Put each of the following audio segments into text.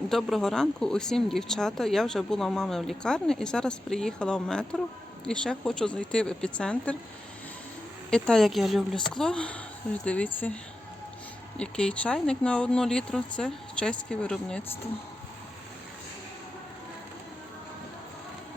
Доброго ранку усім дівчата. Я вже була у мами в лікарні і зараз приїхала в метро і ще хочу зайти в епіцентр. І так як я люблю скло, ви дивіться, який чайник на одну літру це чеське виробництво.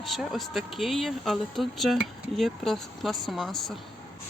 Ще ось такий є, але тут вже є пластмаса.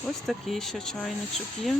Ось такий ще чайничок є.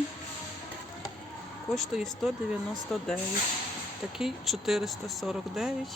Коштує 199. Такий 449.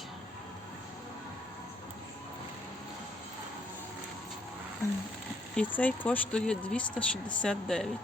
І цей коштує 269.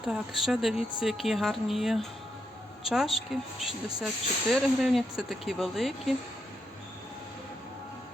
Так, ще дивіться, які гарні є чашки. 64 гривні. Це такі великі.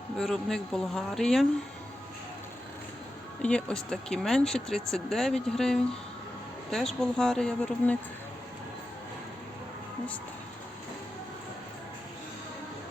Виробник Болгарія. Є ось такі менші, 39 гривень. Теж Болгарія виробник.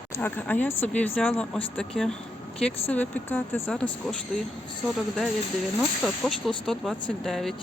Так, а я собі взяла ось таке кекси випікати. Зараз коштує 49,90, а коштує 129.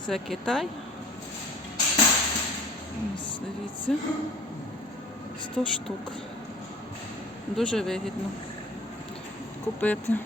Це Китай. Ось, дивіться. 100 штук. Дуже вигідно купити.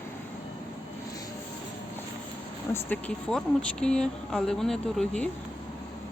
Ось такі формочки є, але вони дорогі.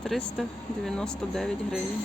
399 гривень.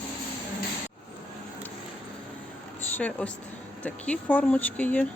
Ще ось такі формочки є.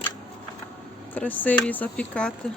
Красиві запікати.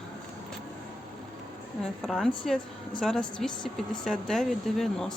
Е, Франція. Зараз 259,90.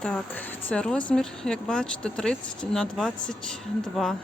Так, це розмір, як бачите, 30 на 22.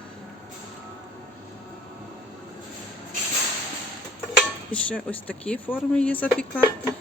І ще ось такі форми є запікати.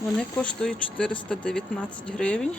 Вони коштують 419 гривень.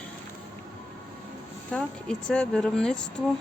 Так, і це виробництво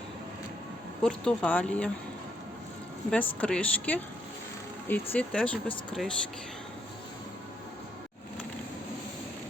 Португалія. Без кришки. І ці теж без кришки.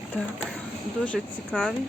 Так, дуже цікаві.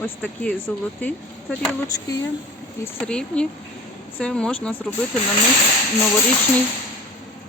Ось такі золоті тарілочки є і срібні. Це можна зробити на них новорічний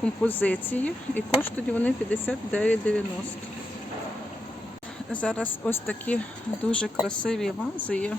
композиції і коштують вони 59,90. Зараз ось такі дуже красиві вази є.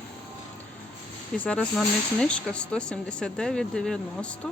І зараз на них знижка 179,90.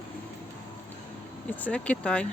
І це Китай.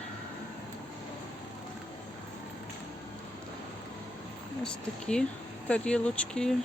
Ось такі тарілочки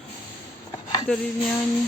дерев'яні.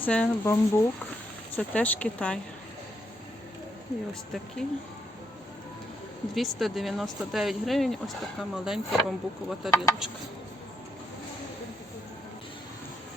Це бамбук, це теж Китай. І ось такі. 299 гривень, ось така маленька бамбукова тарілочка.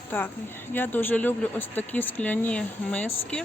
Так, я дуже люблю ось такі скляні миски.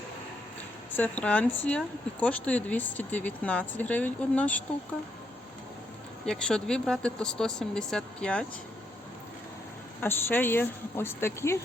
Це Франція і коштує 219 гривень одна штука. Якщо дві брати, то 175. А ще є ось такі.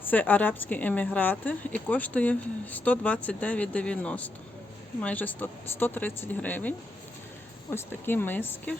Це арабські еміграти і коштує 129,90 майже 100, 130 гривень. Ось такі миски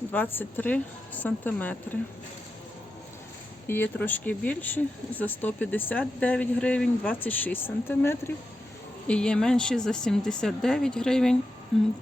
23 сантиметри. Є трошки більші за 159 гривень, 26 сантиметрів. І є менші за 79 гривень.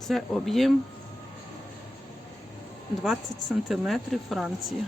Це об'єм 20 сантиметрів Франція.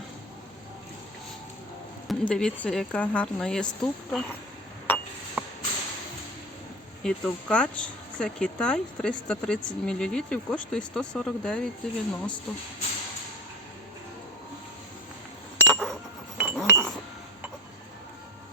Дивіться, яка гарна є ступка. І товкач, це Китай, 330 мл, коштує 149,90.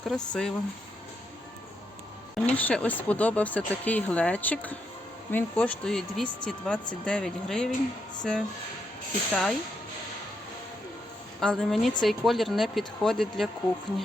Красиво. Мені ще ось сподобався такий глечик. Він коштує 229 гривень. Це Китай. Але мені цей колір не підходить для кухні.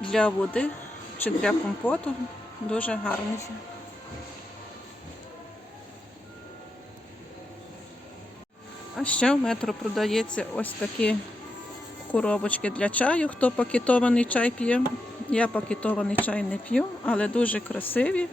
Для води чи для компоту дуже гарний. А ще в метро продається ось такі коробочки для чаю. Хто пакетований чай п'є. Я пакетований чай не п'ю, але дуже красиві.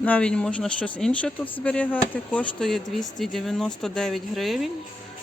Навіть можна щось інше тут зберігати. Коштує 299 гривень.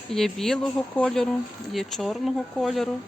Є білого кольору, є чорного кольору.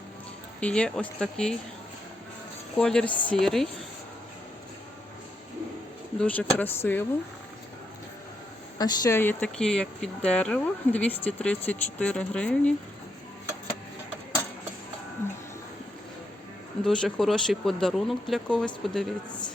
І є ось такий колір сірий. Дуже красиво. А ще є такі, як під дерево, 234 гривні. Дуже хороший подарунок для когось, подивіться.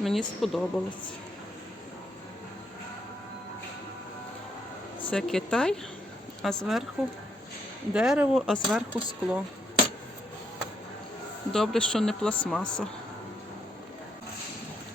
Мені сподобалось. Це Китай, а зверху дерево, а зверху скло. Добре, що не пластмаса.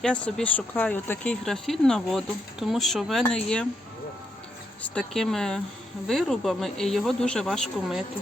Я собі шукаю такий графіт на воду, тому що в мене є з такими вирубами і його дуже важко мити.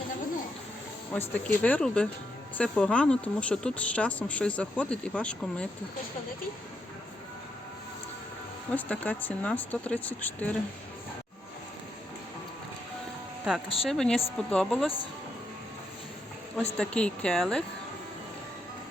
Ось такі вируби. Це погано, тому що тут з часом щось заходить і важко мити. Ось така ціна 134. Так, ще мені сподобалось ось такий келих.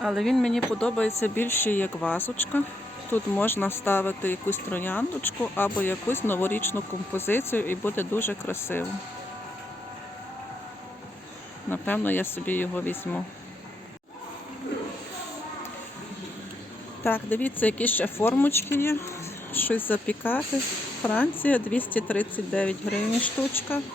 Але він мені подобається більше як вазочка. Тут можна ставити якусь трояндочку або якусь новорічну композицію і буде дуже красиво. Напевно, я собі його візьму. Так, дивіться, які ще формочки є. Щось запікати. Франція 239 гривень штучка.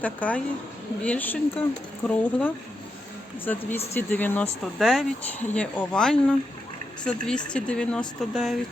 Така є, більшенька, кругла за 299, є овальна за 299.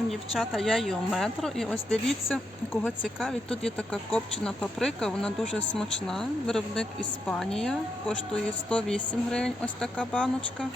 Дівчата, я її у метро. І ось дивіться, кого цікавить. Тут є така копчена паприка, вона дуже смачна. Виробник Іспанія. Коштує 108 гривень. Ось така баночка.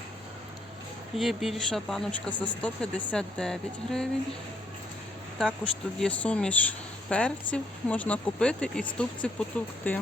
Є більша баночка за 159 гривень. Також тут є суміш перців, можна купити і ступці потовкти.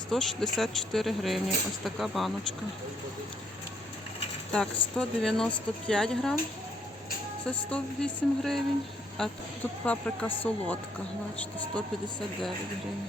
164 гривні. Ось така баночка. Так, 195 грам. Це 108 гривень. А тут паприка солодка. Бачите, 159 гривень.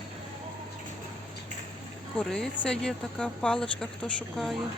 Кориця є така паличка, хто шукає.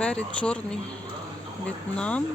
Перець чорний В'єтнам.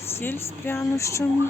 Сіль з прянощами.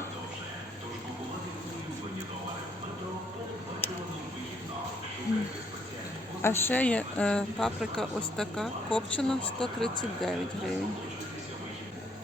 А ще є е, паприка ось така копчена 139 гривень.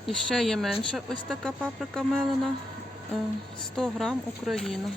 І ще є менша ось така паприка мелена е, 100 грам Україна.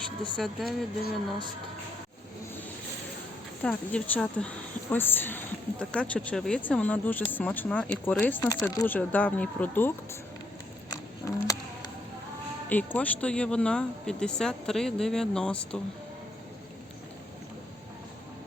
69,90. Так, дівчата, ось така чечевиця, вона дуже смачна і корисна. Це дуже давній продукт. Е, І коштує вона 53,90.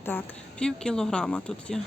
Так, пів кілограма тут є.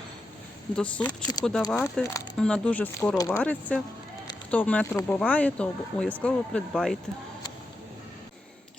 До супчику давати. Вона дуже скоро вариться. Хто метро буває, то обов'язково придбайте.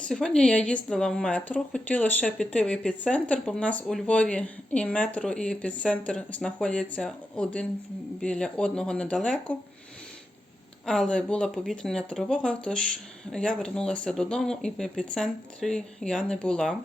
Сьогодні я їздила в метро, хотіла ще піти в епіцентр, бо в нас у Львові і метро, і епіцентр знаходяться один біля одного недалеко. Але була повітряна тривога, тож я вернулася додому і в епіцентрі я не була.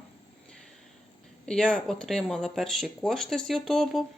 Я отримала перші кошти з Ютубу.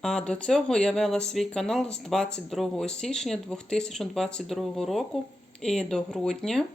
А до цього я вела свій канал з 22 січня 2022 року і до грудня.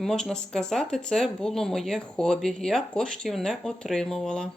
Можна сказати, це було моє хобі. Я коштів не отримувала.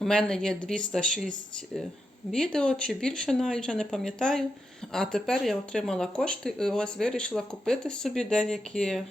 У мене є 206 е, відео чи більше навіть вже не пам'ятаю. А тепер я отримала кошти і ось вирішила купити собі деякі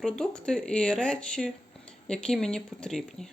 продукти і речі, які мені потрібні.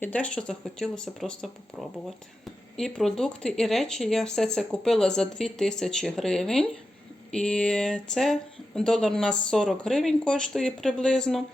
І дещо захотілося просто попробувати. І продукти, і речі я все це купила за 2000 гривень. І це долар у нас 40 гривень коштує приблизно.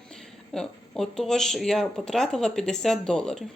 Е, Отож, я потратила 50 доларів.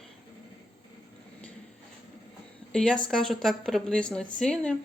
Я скажу так приблизно ціни.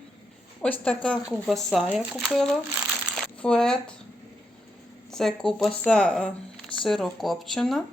Ось така ковбаса я купила. Фует. Це ковбаса е, сирокопчена.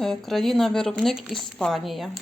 Е, Країна-виробник Іспанія.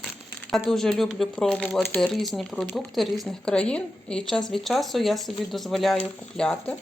Я дуже люблю пробувати різні продукти різних країн. І час від часу я собі дозволяю купляти.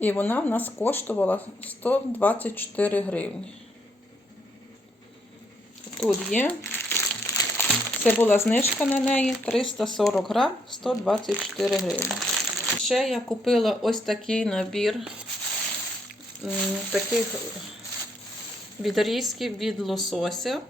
І вона в нас коштувала 124 гривні. Тут є Це була знижка на неї 340 грам, 124 гривні. Ще я купила ось такий набір таких відрізків від лосося.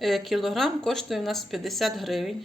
Е, Кілограм коштує у нас 50 гривень.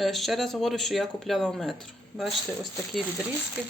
Е, Ще раз говорю, що я купляла в метро. Бачите, ось такі відрізки,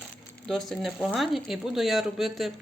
досить непогані. І буду я робити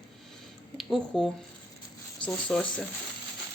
уху з лосося.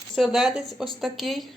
Селедець ось такий.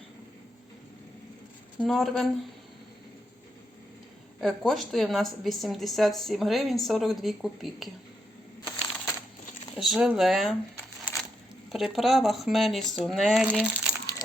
Норвен. Е, Коштує в нас 87 гривень 42 копійки. Желе, приправа хмелі сунелі.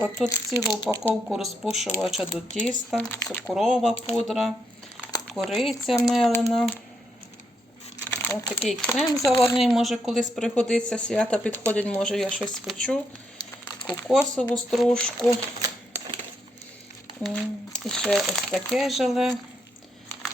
Отут цілу упаковку розпушувача до тіста, цукрова пудра, кориця мелена. Ось такий крем заварний, може колись пригодиться. Свята підходять, може я щось спечу. Кокосову стружку. І ще ось таке желе.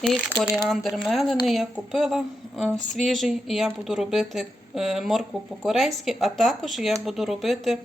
І коріандр мелений я купила е, свіжий. І я буду робити е, моркву по-корейськи, а також я буду робити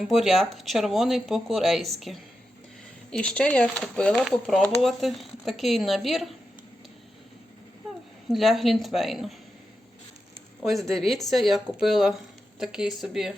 буряк червоний по-корейськи. І ще я купила попробувати такий набір е, для глінтвейну. Ось дивіться, я купила такий собі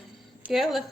келих.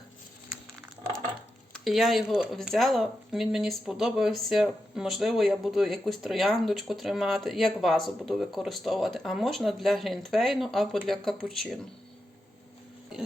І я його взяла, він мені сподобався. Можливо, я буду якусь трояндочку тримати, як вазу буду використовувати, а можна для глінтвейну або для капучино.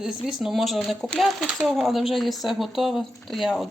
Звісно, можна не купляти цього, але вже є все готове, то я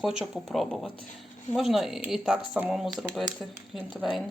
хочу попробувати. Можна і так самому зробити глінтвейн.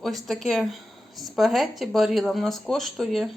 Ось таке спагетті баріла в нас коштує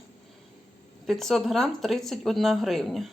500 грам 31 гривня.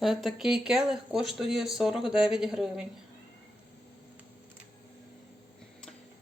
Е, Такий келих коштує 49 гривень.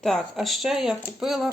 Так, а ще я купила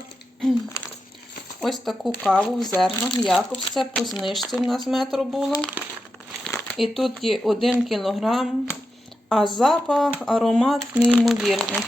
ось таку каву в зернах. Якобс це по знижці в нас метро було. І тут є 1 кілограм, а запах, аромат неймовірний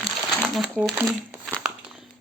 на кухні.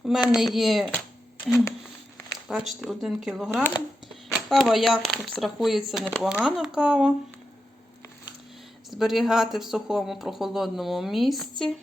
У мене є, бачите, 1 кілограм. Кава Якобс рахується непогана кава зберігати в сухому прохолодному місці.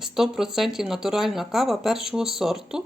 100% натуральна кава першого сорту.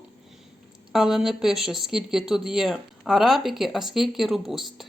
Але не пише, скільки тут є арабіки, а скільки робусти.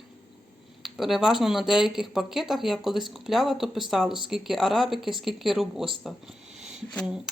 Переважно на деяких пакетах я колись купляла, то писало, скільки арабіки, скільки робуста.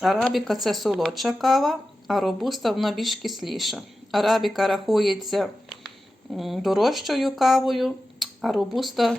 Арабіка це солодша кава, а робуста вона більш кисліша. Арабіка рахується дорожчою кавою, а робуста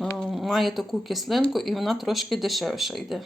Е, має таку кислинку і вона трошки дешевша йде.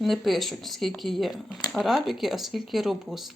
Не пишуть, скільки є арабіки, а скільки робуст.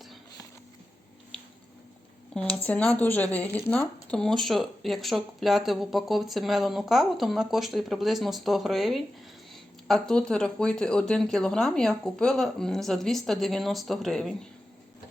Ціна дуже вигідна, тому що якщо купляти в упаковці мелену каву, то вона коштує приблизно 100 гривень. А тут рахуйте 1 кг я купила за 290 гривень.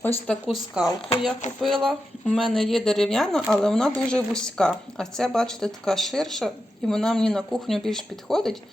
Ось таку скалку я купила. У мене є дерев'яна, але вона дуже вузька. А ця, бачите, така ширша, і вона мені на кухню більш підходить,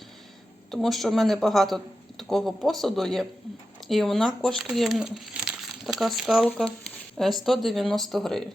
тому що в мене багато такого посуду є. І вона коштує така скалка е, 190 гривень.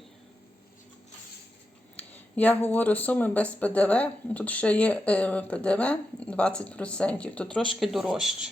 Я говорю суми без ПДВ. Тут ще є е, ПДВ 20%, то трошки дорожче.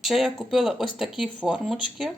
Ще я купила ось такі формочки.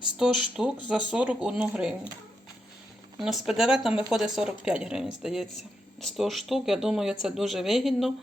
100 штук за 41 гривню. Ну, з ПДВ там виходить 45 гривень, здається. 100 штук, я думаю, це дуже вигідно.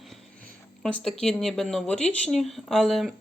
Ось такі ніби новорічні, але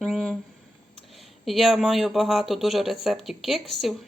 я маю багато дуже рецептів кексів.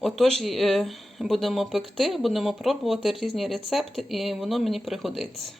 Отож, е, будемо пекти, будемо пробувати різні рецепти, і воно мені пригодиться.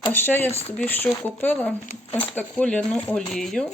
А ще я собі що купила ось таку ляну олію.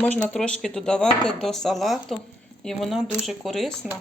Можна трошки додавати до салату, і вона дуже корисна.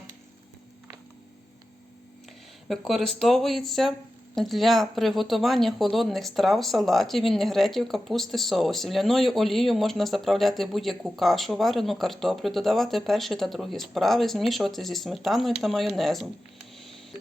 Використовується для приготування холодних страв, салатів, вінегретів, капусти, соусів. Ляною олією можна заправляти будь-яку кашу, варену картоплю, додавати перші та другі spraви, змішувати зі сметаною та майонезом.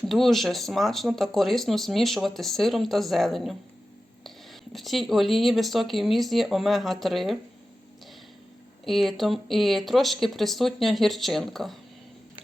Дуже смачно та корисно змішувати з сиром та зеленню. В цій олії високий вміст є омега-3 і, і трошки присутня гірчинка.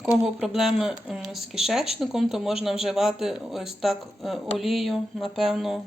Кого проблеми з кишечником, то можна вживати ось так е, олію, напевно,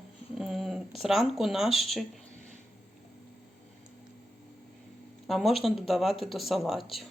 зранку нащі. А можна додавати до салатів.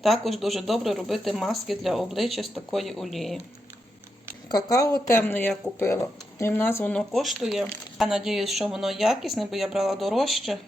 Також дуже добре робити маски для обличчя з такої олії. Какао темне я купила. І в нас воно коштує. Я сподіваюся, що воно якісне, бо я брала дорожче.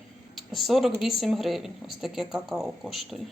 48 гривень. Ось таке какао коштує.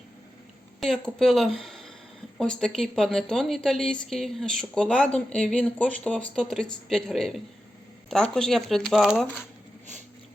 Я купила ось такий панетон італійський з шоколадом, і він коштував 135 гривень. Також я придбала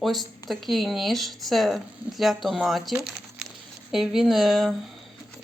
ось такий ніж. Це для томатів. І він, е,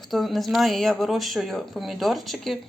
хто не знає, я вирощую помідорчики.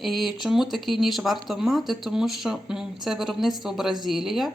І чому такий ніж варто мати? Тому що це виробництво Бразилія,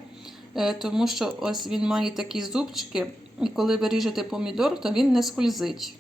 Е, тому що ось він має такі зубчики, і коли ви ріжете помідор, то він не скользить.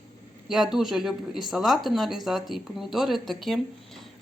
Я дуже люблю і салати нарізати, і помідори таким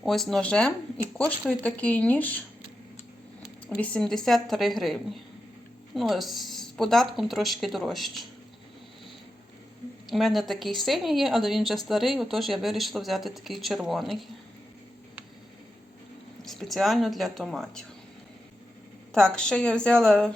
ось ножем. І коштує такий ніж 83 гривні. Ну, з податком трошки дорожче. У мене такий синій є, але він вже старий, отож я вирішила взяти такий червоний. Спеціально для томатів. Так, ще я взяла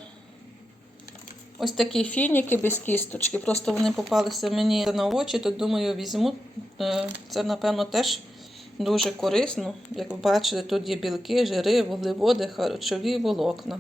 ось такі фініки без кісточки. Просто вони попалися мені на очі, то думаю, візьму. Е, Це, напевно, теж дуже корисно. Як ви бачите, тут є білки, жири, вуглеводи, харчові волокна.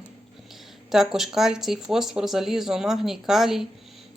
Також кальцій, фосфор, залізо, магній, калій,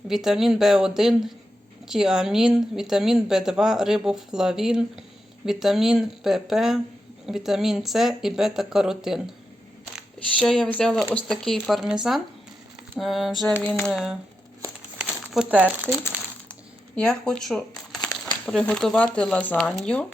вітамін В1, тіамін, вітамін В2, рибофлавін, вітамін ПП, вітамін С і бета-каротин. Ще я взяла ось такий пармезан. Е, Вже він е, потертий. Я хочу приготувати лазанью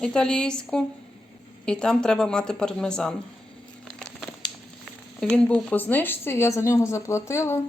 італійську. І там треба мати пармезан. Він був по знижці, я за нього заплатила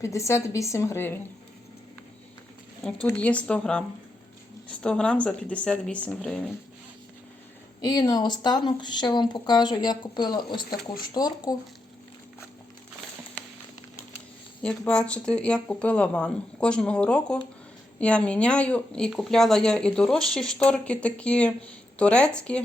58 гривень. Тут є 100 грам. 100 грам за 58 гривень. І наостанок ще вам покажу, я купила ось таку шторку. Як бачите, я купила ванну. Кожного року я міняю і купляла я і дорожчі шторки, такі турецькі.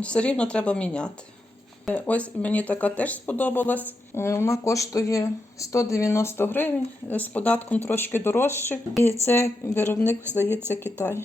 Все рівно треба міняти. Ось мені така теж сподобалась. Вона коштує 190 гривень, з податком трошки дорожче. І це виробник, здається, Китай.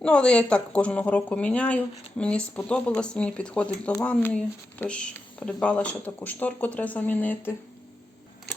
Ну, але я і так кожного року міняю. Мені сподобалось, мені підходить до ванної. Тож придбала ще таку шторку, треба замінити.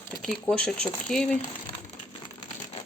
Такий кошечок ківі.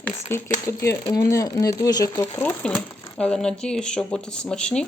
І скільки тут є, вони не дуже то крупні, але надію, що будуть смачні.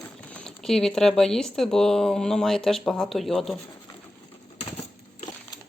Ківі треба їсти, бо воно має теж багато йоду.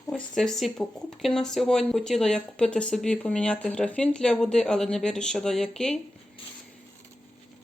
Ось це всі покупки на сьогодні. Хотіла я купити собі і поміняти графін для води, але не вирішила який.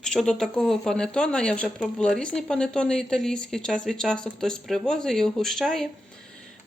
Щодо такого панетона, я вже пробувала різні панетони італійські, час від часу хтось привозить і огущає.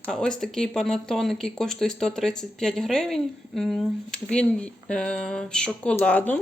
А ось такий панетон, який коштує 135 гривень, він е, з шоколадом.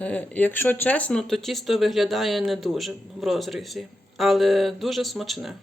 Е, Якщо чесно, то тісто виглядає не дуже в розрізі, але дуже смачне.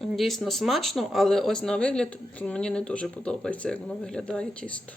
Дійсно смачно, але ось на вигляд мені не дуже подобається, як воно виглядає тісто.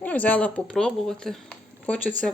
Ну, взяла попробувати. Хочеться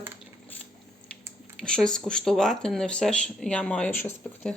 щось скуштувати, не все ж я маю щось пекти.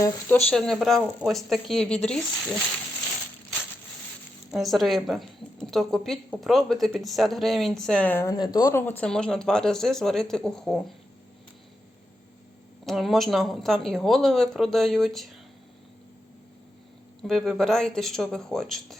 Е, Хто ще не брав ось такі відрізки з риби, то купіть, попробуйте. 50 гривень це недорого, це можна два рази зварити уху. Е, Можна там і голови продають. Ви вибираєте, що ви хочете.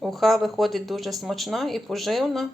Уха виходить дуже смачна і поживна.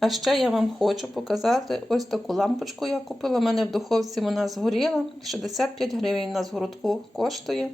А ще я вам хочу показати ось таку лампочку я купила. У мене в духовці вона згоріла. 65 гривень на згородку коштує.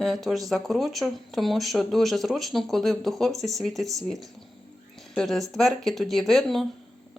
Е, Тож закручу, тому що дуже зручно, коли в духовці світить світло. Через дверки тоді видно,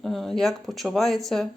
е, як почувається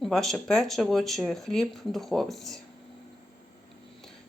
ваше печиво чи хліб в духовці.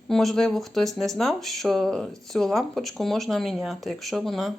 Можливо, хтось не знав, що цю лампочку можна міняти, якщо вона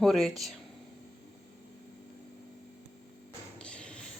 горить.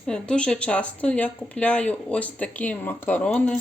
Дуже часто я купляю ось такі макарони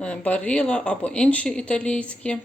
е, баріла або інші італійські.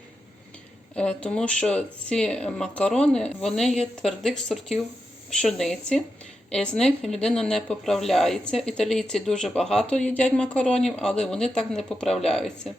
Е, Тому що ці макарони вони є твердих сортів пшениці, і з них людина не поправляється. Італійці дуже багато їдять макаронів, але вони так не поправляються.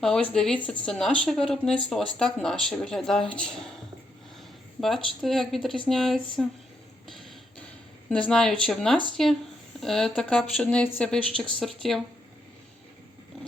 А ось дивіться, це наше виробництво, ось так наші виглядають. Бачите, як відрізняються? Не знаю, чи в нас є е, така пшениця вищих сортів.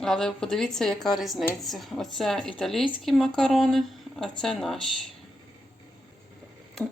Але подивіться, яка різниця. Оце італійські макарони, а це наші.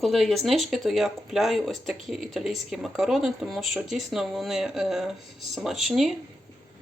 Коли є знижки, то я купляю ось такі італійські макарони, тому що дійсно вони е, смачні,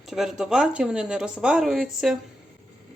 твердоваті, вони не розварюються.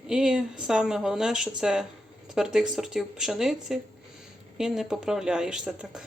І саме головне, що це твердих сортів пшениці і не поправляєшся так.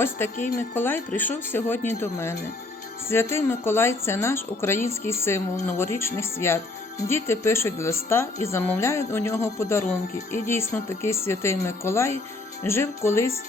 Ось такий Миколай прийшов сьогодні до мене. Святий Миколай це наш український символ новорічних свят. Діти пишуть листа і замовляють у нього подарунки. І дійсно такий святий Миколай жив колись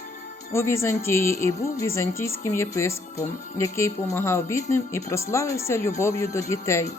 у Візантії і був візантійським єпископом, який помагав бідним і прославився любов'ю до дітей.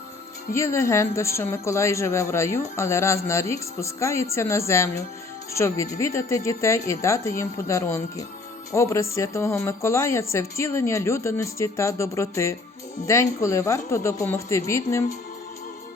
Є легенда, що Миколай живе в раю, але раз на рік спускається на землю, щоб відвідати дітей і дати їм подарунки. Образ Святого Миколая це втілення людяності та доброти, день, коли варто допомогти бідним.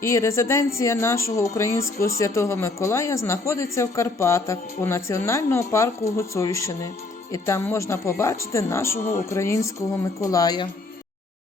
І резиденція нашого українського святого Миколая знаходиться в Карпатах у національному парку Гуцульщини. І там можна побачити нашого українського Миколая.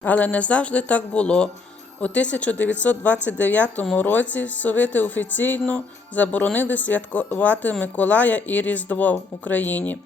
Але не завжди так було. У 1929 році совити офіційно заборонили святкувати Миколая і Різдво в Україні.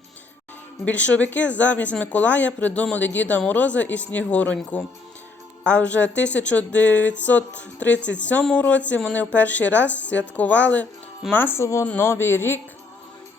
Більшовики замість Миколая придумали Діда Мороза і Снігуроньку. А вже в 1937 році вони в перший раз святкували масово Новий рік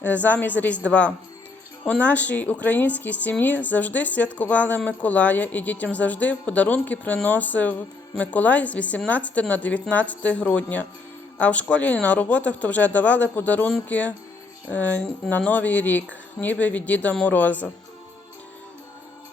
е, замість Різдва. У нашій українській сім'ї завжди святкували Миколая, і дітям завжди подарунки приносив Миколай з 18 на 19 грудня. А в школі і на роботах то вже давали подарунки на Новий рік, ніби від Діда Мороза.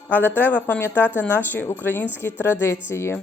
Але треба пам'ятати наші українські традиції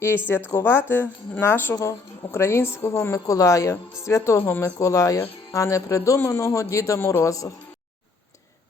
і святкувати нашого українського Миколая, святого Миколая, а не придуманого Діда Мороза.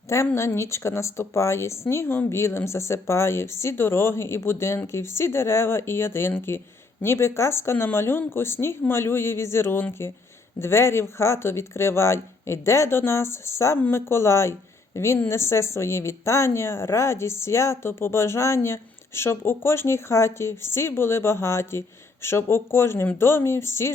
Темна нічка наступає, снігом білим засипає всі дороги і будинки, всі дерева і ядинки, ніби казка на малюнку, сніг малює візерунки. Двері в хату відкривай, йде до нас сам Миколай. Він несе свої вітання, радість, свято, побажання, щоб у кожній хаті всі були багаті, щоб у кожнім домі всі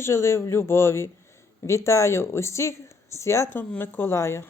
жили в любові. Вітаю усіх святом Миколая.